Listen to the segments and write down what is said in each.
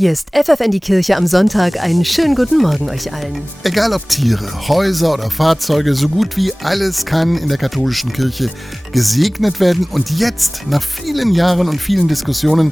Hier ist FFN die Kirche am Sonntag. Einen schönen guten Morgen euch allen. Egal ob Tiere, Häuser oder Fahrzeuge, so gut wie alles kann in der katholischen Kirche gesegnet werden. Und jetzt, nach vielen Jahren und vielen Diskussionen,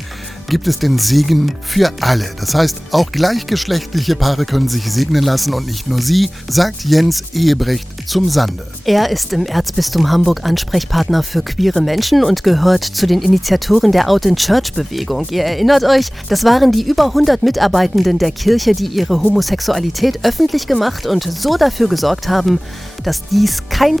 gibt es den Segen für alle. Das heißt, auch gleichgeschlechtliche Paare können sich segnen lassen und nicht nur sie, sagt Jens Ehebrecht zum Sande. Er ist im Erzbistum Hamburg Ansprechpartner für queere Menschen und gehört zu den Initiatoren der Out in Church Bewegung. Ihr erinnert euch, das waren die über 100 Mitarbeitenden der Kirche, die ihre Homosexualität öffentlich gemacht und so dafür gesorgt haben, dass dies kein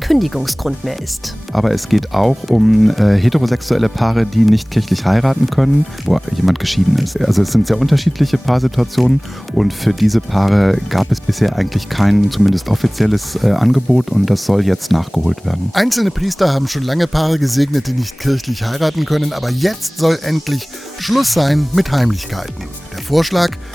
Kündigungsgrund mehr ist. Aber es geht auch um äh, heterosexuelle Paare, die nicht kirchlich heiraten können, wo jemand geschieden ist. Also es sind sehr unterschiedliche Paarsituationen und für diese Paare gab es bisher eigentlich kein zumindest offizielles äh, Angebot und das soll jetzt nachgeholt werden. Einzelne Priester haben schon lange Paare gesegnet, die nicht kirchlich heiraten können, aber jetzt soll endlich Schluss sein mit Heimlichkeiten. Der Vorschlag,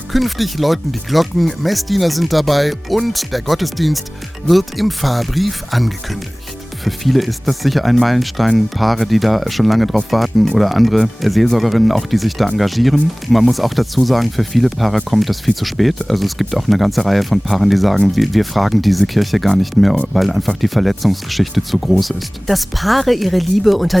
künftig läuten die Glocken, Messdiener sind dabei und der Gottesdienst wird im Fahrbrief angekündigt für viele ist das sicher ein Meilenstein. Paare, die da schon lange drauf warten oder andere Seelsorgerinnen auch, die sich da engagieren. Man muss auch dazu sagen, für viele Paare kommt das viel zu spät. Also es gibt auch eine ganze Reihe von Paaren, die sagen, wir, wir fragen diese Kirche gar nicht mehr, weil einfach die Verletzungsgeschichte zu groß ist. Dass Paare ihre Liebe unter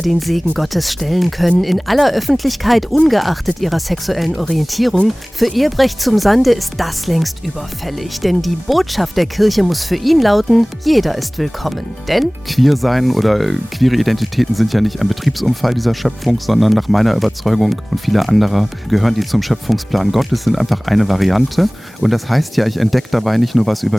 den Segen Gottes stellen können, in aller Öffentlichkeit, ungeachtet ihrer sexuellen Orientierung, für Ehebrecht zum Sande ist das längst überfällig. Denn die Botschaft der Kirche muss für ihn lauten, jeder ist willkommen. Denn Queer queer sein oder queere Identitäten sind ja nicht ein Betriebsunfall dieser Schöpfung, sondern nach meiner Überzeugung und vieler anderer gehören die zum Schöpfungsplan Gottes, sind einfach eine Variante. Und das heißt ja, ich entdecke dabei nicht nur was über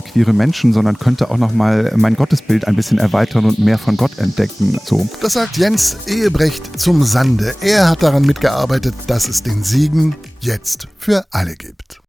queere Menschen, sondern könnte auch nochmal mein Gottesbild ein bisschen erweitern und mehr von Gott entdecken. So. Das sagt Jens Ehebrecht zum Sande. Er hat daran mitgearbeitet, dass es den Segen jetzt für alle gibt.